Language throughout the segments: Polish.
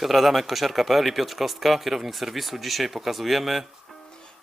Piotr Adamek, kosiarka.pl i Piotr Kostka, kierownik serwisu. Dzisiaj pokazujemy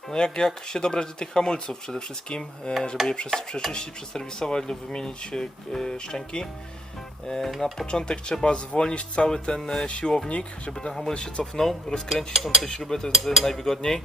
No jak, jak się dobrać do tych hamulców przede wszystkim, e, żeby je przeczyścić, przeserwisować lub wymienić e, szczęki. E, Na początek trzeba zwolnić cały ten siłownik, żeby ten hamulec się cofnął, rozkręcić tą tę śrubę, to jest najwygodniej.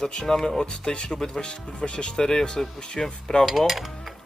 Zaczynamy od tej śruby 20 24, ja sobie puściłem w prawo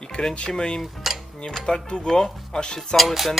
i kręcimy im nim tak długo, aż się cały ten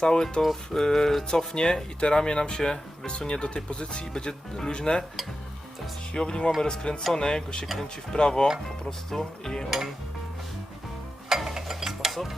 całe to e, cofnie i te ramię nam się wysunie do tej pozycji i będzie luźne. Teraz siłownik mamy rozkręcony, go się kręci w prawo po prostu i on w ten sposób.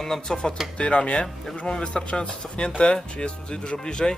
On nam cofa tu tej ramię. Jak już mamy wystarczająco cofnięte, czy jest tutaj dużo bliżej,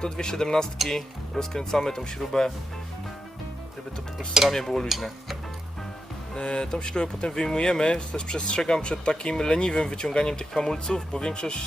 to dwie siedemnastki rozkręcamy tą śrubę, żeby to po prostu ramię było luźne. E, Tą śrubę potem wyjmujemy. Też przestrzegam przed takim leniwym wyciąganiem tych hamulców, bo większość,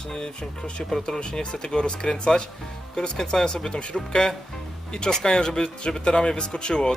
e, operatorów się nie chce tego rozkręcać. Tylko rozkręcają sobie tą śrubkę i trzaskają, żeby, żeby te ramię wyskoczyło.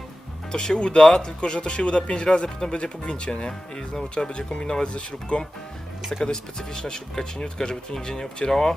To się uda, tylko że to się uda 5 razy, potem będzie po gwincie, nie? I znowu trzeba będzie kombinować ze śrubką. To jest taka dość specyficzna śrubka cieniutka, żeby tu nigdzie nie obcierała.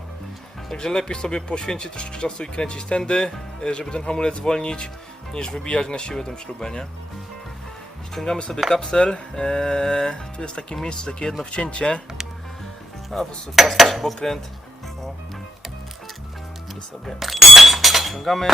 Także lepiej sobie poświęcić troszeczkę czasu i kręcić tędy, e, żeby ten hamulec zwolnić, niż wybijać na siłę tą śrubę, nie? Ściągamy sobie kapsel. Eee, tu jest takie miejsce, takie jedno wcięcie. A po prostu wpaska śrubokręt. O. I sobie ściągamy.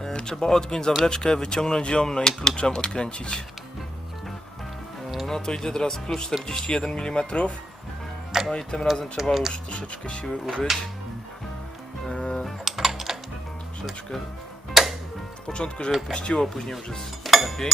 E, trzeba odgiąć zawleczkę, wyciągnąć ją, no i kluczem odkręcić. E, no to idzie teraz klucz 41 mm. No i tym razem trzeba już troszeczkę siły użyć. E, troszeczkę w początku, żeby puściło, później już jest lepiej.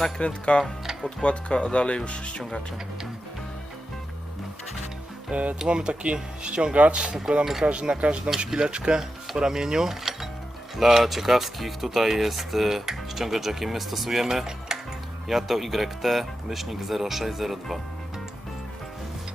Nakrętka, podkładka, a dalej już ściągaczem. E, tu mamy taki ściągacz, zakładamy każdy, na każdą szpileczkę po ramieniu. dla ciekawskich. Tutaj jest y, ściągacz, jaki my stosujemy. Ja to YT myślnik 0602.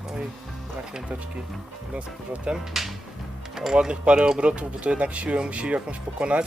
No i nakręteczki idą z powrotem. No, ładnych parę obrotów, bo to jednak siłę musi jakąś pokonać.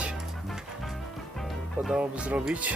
Wypadałoby zrobić.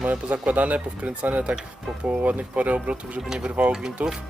Mamy pozakładane, powkręcane tak po, po ładnych parę obrotów, żeby nie wyrwało gwintów.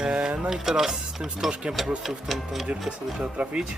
E, no i teraz z tym stożkiem po prostu w tą, tą dziurkę sobie trzeba trafić.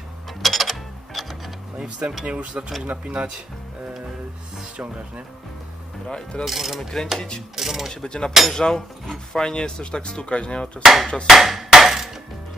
No i wstępnie już zacząć napinać e, ściągacz, nie? Dobra, i teraz możemy kręcić. Wiadomo, on się będzie naprężał i fajnie jest też tak stukać, nie? Od czasu do czasu,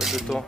żeby to...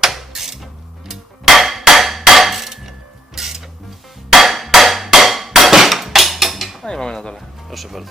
No i mamy na dole. Proszę bardzo.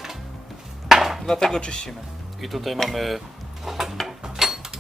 Dlatego czyścimy. I tutaj mamy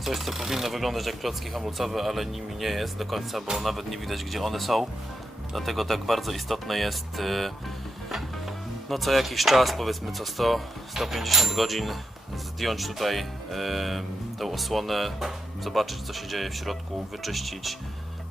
coś, co powinno wyglądać jak klocki hamulcowe, ale nimi nie jest do końca, bo nawet nie widać, gdzie one są. Dlatego tak bardzo istotne jest y, no co jakiś czas, powiedzmy co 100, 150 godzin zdjąć tutaj y, tą osłonę, zobaczyć co się dzieje w środku, wyczyścić.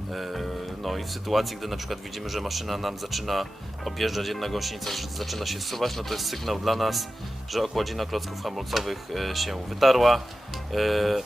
Y, No i w sytuacji, gdy na przykład widzimy, że maszyna nam zaczyna objeżdżać jedna gąsienica, że zaczyna się zsuwać, no to jest sygnał dla nas, że okładzina klocków hamulcowych y, się wytarła. Y,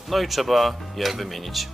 No i trzeba je wymienić.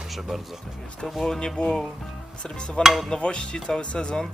Proszę bardzo. To było, nie było serwisowane od nowości cały sezon,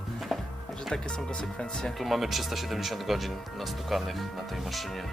także takie są konsekwencje. Tu mamy 370 godzin nastukanych na tej maszynie.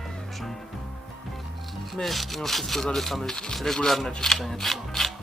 My mimo wszystko zalecamy regularne czyszczenie tego.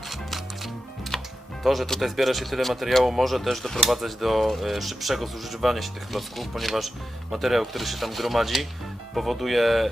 To, że tutaj zbiera się tyle materiału może też doprowadzać do e, szybszego zużywania się tych klocków, ponieważ materiał, który się tam gromadzi powoduje e,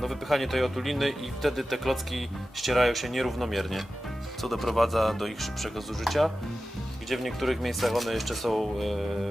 no, wypychanie tej otuliny i wtedy te klocki ścierają się nierównomiernie, co doprowadza do ich szybszego zużycia. Gdzie w niektórych miejscach one jeszcze są e,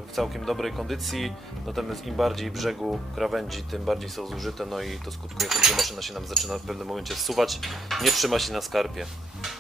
w całkiem dobrej kondycji, natomiast im bardziej brzegu krawędzi, tym bardziej są zużyte, no i to skutkuje tym, że maszyna się nam zaczyna w pewnym momencie zsuwać, nie trzyma się na skarpie.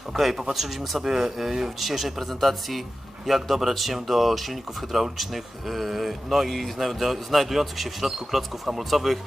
Ok, popatrzyliśmy sobie y, w dzisiejszej prezentacji jak dobrać się do silników hydraulicznych, y, no i znajdu- znajdujących się w środku klocków hamulcowych.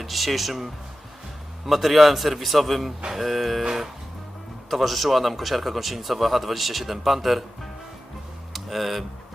Y, Dzisiejszym materiałem serwisowym towarzyszyła nam kosiarka gąsienicowa H27 Panther.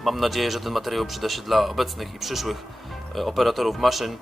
Mam nadzieję, że ten materiał przyda się dla obecnych i przyszłych operatorów maszyn,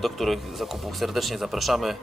do których zakupów serdecznie zapraszamy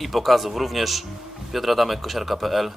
i pokazów również. Piotr Adamek, kosiarka.pl.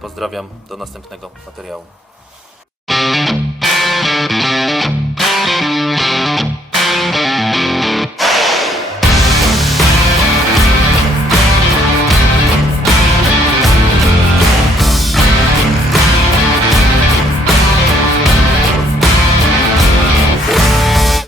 Pozdrawiam, do następnego materiału.